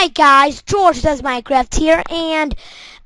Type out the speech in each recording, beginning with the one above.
Hi guys, George does Minecraft here, and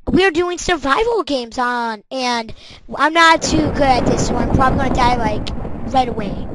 we're doing survival games on, and I'm not too good at this, so I'm probably gonna die like right away.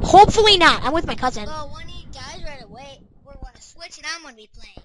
Hopefully not. I'm with my cousin. Well, when he dies right away, we're gonna switch and I'm gonna be playing.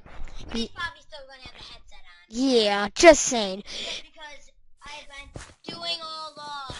But he's probably still gonna have the headset on. Yeah, just saying. Just because I've been doing all the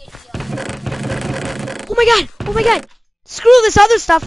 videos. Oh my god! Oh my god! Screw this other stuff.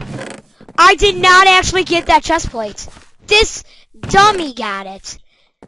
I did not actually get that chest plate. This dummy got it.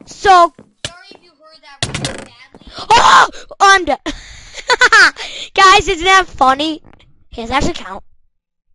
So, Sorry if you heard that really badly. oh, I'm dead. Guys, isn't that funny? Hey, does that actually count?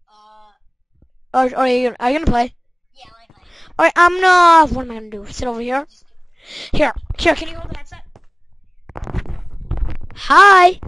Uh, Or, or are you, are you gonna play? yeah, like, like, Alright, I'm gonna, what am I gonna do? Sit over here? Here, here, can you hold the headset? Hi.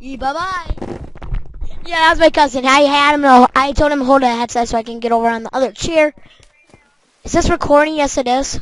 bye bye. Yeah, that's my cousin. I had him. I told him to hold the headset so I can get over on the other chair. Is this recording? Yes, it is.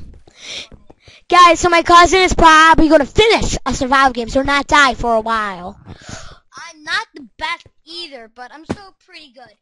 Guys, so my cousin is probably going to finish a survival game, so not die for a while. I'm not the best either, but I'm still pretty good.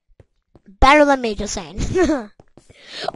Better than me, just saying.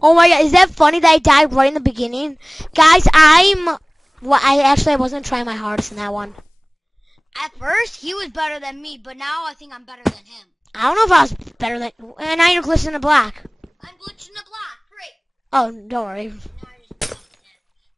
oh my god, is that funny that I died right in the beginning? Guys, I'm. Well, I actually I wasn't trying my hardest in that one. At first, he was better than me, but now I think I'm better than him. I don't know if I was better than. And now you're glistening the black. I'm glitching the block. Oh, don't worry. Now I just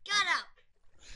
got out.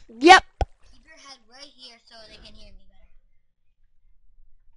Yep. Keep your head right here so they can hear me better.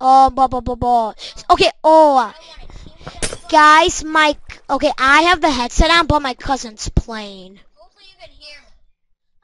Oh, blah blah blah blah. Okay. Oh. I don't want to team with everybody. Guys, my okay, I have the headset on, but my cousin's playing. Hopefully you can hear me.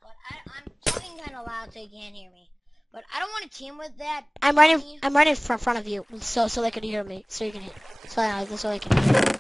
But I, I'm talking kind of loud so you can't hear me. But I don't want to team with that. I'm right in. I'm right in front, front of you, so so they can hear me, so you can hear, so uh, so they can hear.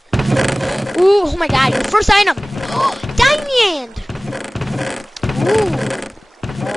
Ooh, oh my God! Your first item, diamond. Ooh,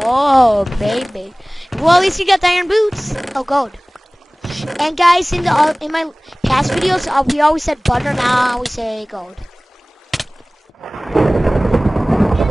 oh baby. Well, at least you got iron boots. Oh, gold. And guys, in the uh, in my past videos, uh, we always said butter. Now we say gold.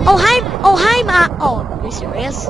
Oh hi! Oh hi, ma! Oh, are you serious?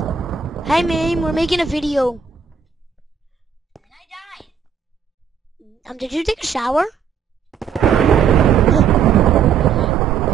Hi, ma'am. We're making a video. I. Um, did you take a shower?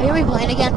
Are we playing again?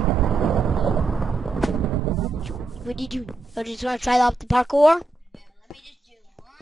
What did you? Oh, did you want to try out the parkour? Yeah, let me just do one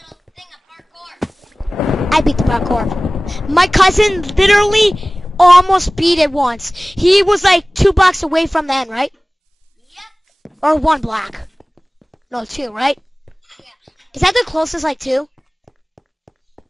little thing of parkour. I beat the parkour. My cousin literally almost beat it once. He was like two blocks away from the end, right? Yep. Or one block. No, two, right? Yeah. Is that the closest, like two?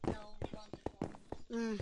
No, one. Mm.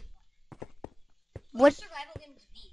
What What? survival games be?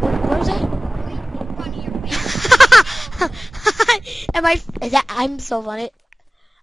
What, where is that? Right in front of your face. Am I? Is that? I'm so funny.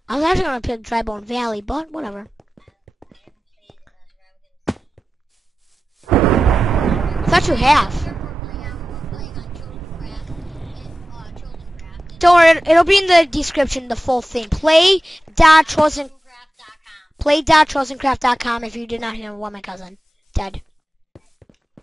I was actually gonna pick Dry Bone Valley, but whatever. Thought you have. Don't worry, it'll be in the description, the full thing. Play dot chosen play if you did not hear what my cousin said.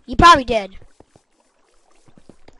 You probably did.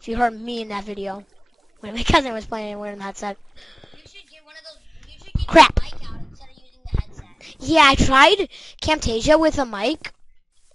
If you heard me in that video. When my cousin was playing and wearing the headset. Crap. Yeah, I tried Camtasia with a mic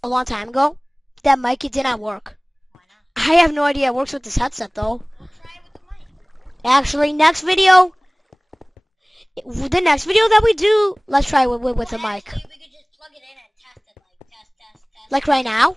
a long time ago. That mic, it did not work. I have no idea it works with this headset though. We'll Actually, next video, the next video that we do, let's try with, with, with a mic. We could just plug it in and test it, like test, test, test. Like right now?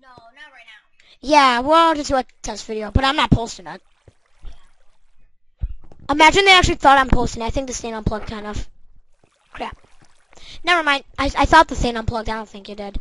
no, not right now. Yeah, we'll just do a test video, but I'm not posting it. Imagine they actually thought I'm posting. I think the thing unplugged kind of. Crap. Never mind. I, I thought the thing unplugged. I don't think it did.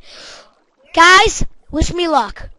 Guys, wish me luck.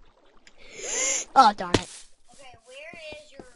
Oh, darn it. Okay, where is your?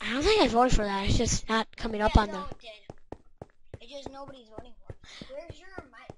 I don't think I voted for that. It's just not coming up on no, the. it. It's just nobody's voting for. it. Where's your mic?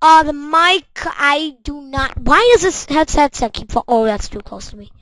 Uh, the mic, I do not. Why does this headset set keep Oh, that's too close to me.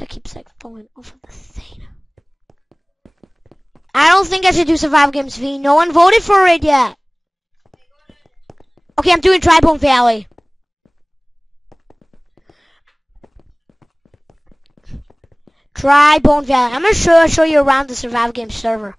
It keeps like falling off of the thing. I don't think I should do survival games V. No one voted for it yet. Okay, I'm doing Dry Bone Valley. Dry Bone Valley. I'm gonna show show you around the survival game server.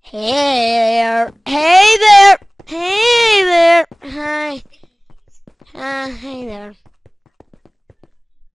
Hey there. Hey there. Hey there. Hi. Uh, hey there.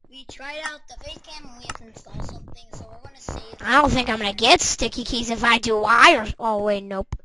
we tried out the face cam and we have to install I don't think I'm gonna get sticky keys if I do wires. Oh wait, nope.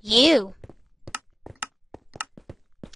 You.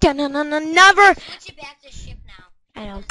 Never. Back to ship now. I know.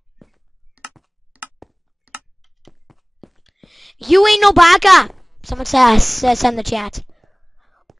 You ain't no baka. Someone says, says in the chat.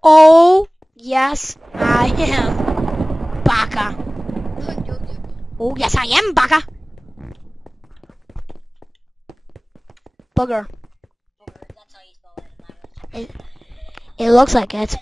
Oh, yes, I am baka. Oh, yes, I am baka. Booger. It. Looks like it.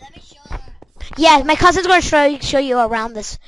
Yeah, my cousin's gonna show you, show you around this.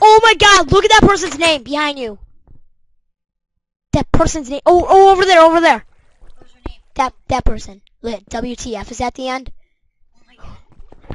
Oh my god, look at that person's name behind you. That person's name. Oh, oh, over there, over there. That that person. Lit. WTF is at the end. Oh.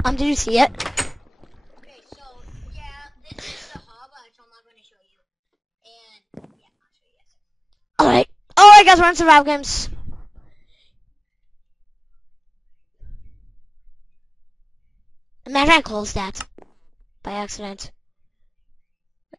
Um, did you see it? All right. All right, guys, we're on survival games. Imagine I closed that by accident.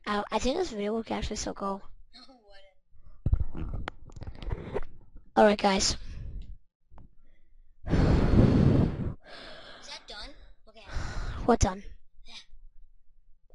Uh, I think this video would actually still go. All right, guys. Is that done? What done? Just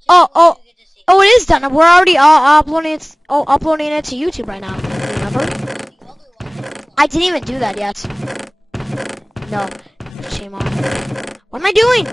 Oh, oh. get to see. Oh, it is done. We're already uh, uploading it. Oh, uploading it to YouTube right now. I didn't even do that yet. No. Shame on. What am I doing?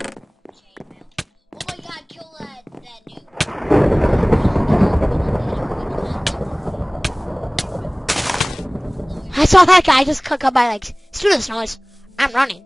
I saw that guy just cut up by like, screw this noise. I'm running.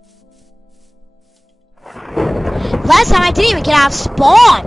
Last time I didn't even get out of spawn.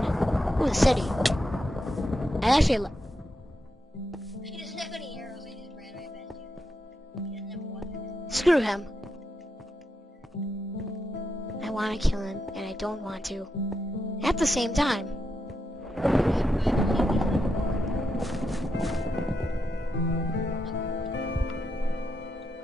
Ooh, the city. I actually, screw him. I want to kill him, and I don't want to. At the same time.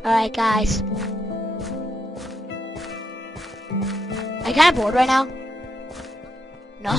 Alright, guys. I kind of bored right now? No.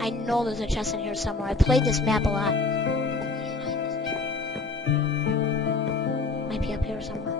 I know there's a chest in here somewhere. I played this map a lot. Here somewhere.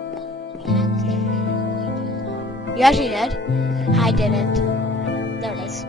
You actually did? I didn't. There it is.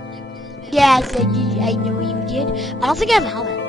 Yes, I, did. I know you did. I don't think I have a helmet.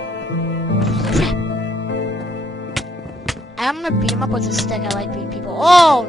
I'm gonna beat him up with a stick. I like beating people. Oh!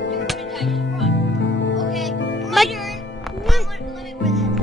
Okay, My- my turn. Let me wear that.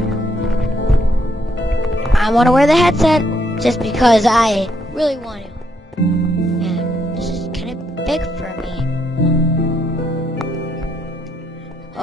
I want to wear the headset just because I really want to.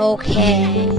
Okay.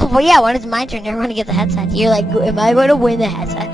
well, yeah, when it's my turn, everyone to get the headset. You're like, am I going to win the headset?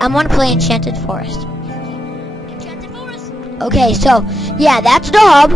I'm going to play Enchanted Forest. Enchanted Forest. Okay, so, yeah, that's the hub.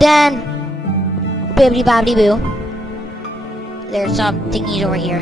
Then, bibbidi bobbidi boo. There's some thingies over here.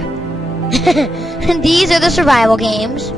these are the survival games.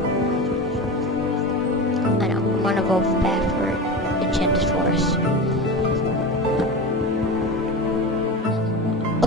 I know, I'm gonna go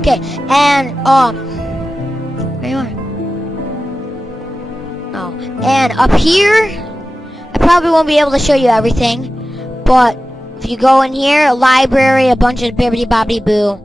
Okay, and, um, where you are? Oh, and up here, I probably won't be able to show you everything, but if you go in here, a library, a bunch of bibbidi bobbidi boo.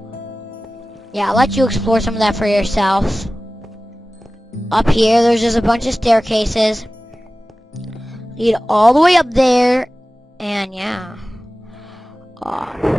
Yeah, I'll let you explore some of that for yourself. Up here, there's just a bunch of staircases. Lead all the way up there, and yeah. Uh,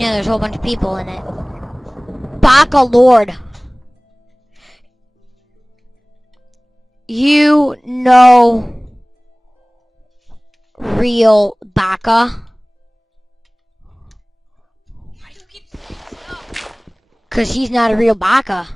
yeah, there's a whole bunch of people in it. Baka Lord. You know real Baka? Cause he's not a real Baka.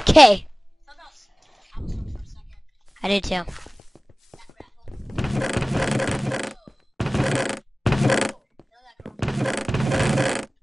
Okay. I did too. That gravel. No, that girl.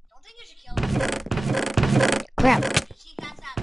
Don't think you should kill her. Crap. She got that.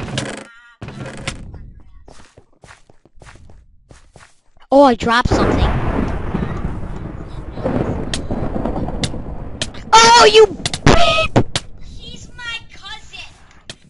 On her ass. Oh, I dropped something. Oh, you beep! He's my cousin.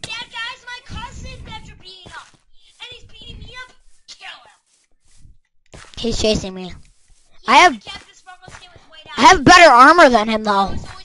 That guy's my cousin that you're beating up. And he's beating me up. Kill him. He's chasing me. He I have- the Captain Sparkle skin with white I have better armor than him oh, though.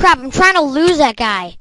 Crap, I'm trying to lose that guy.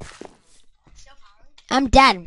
I'm dead.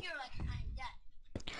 You're like, I'm dead.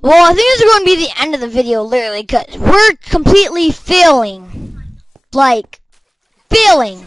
Well, I think this is going to be the end of the video, literally, because we're completely failing. Like, failing.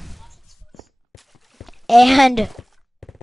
And,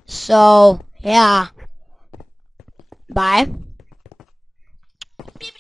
so, yeah. Bye. Oh, you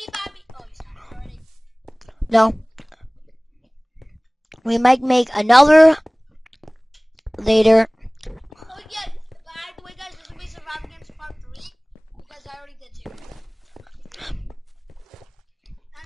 stopped already. No. We might make another later. Oh, yeah. By the way, guys, this will be Games Part 3. Because I already did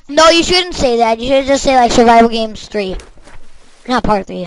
2. No, you shouldn't say that. You should just say, like, Survival Games 3. Not part 3.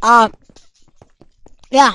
Uh, yeah.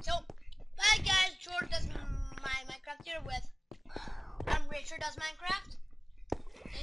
So, bye guys. George does my Minecraft here with. I'm Richard does Minecraft.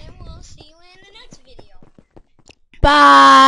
And we'll see you in the next video. Bye.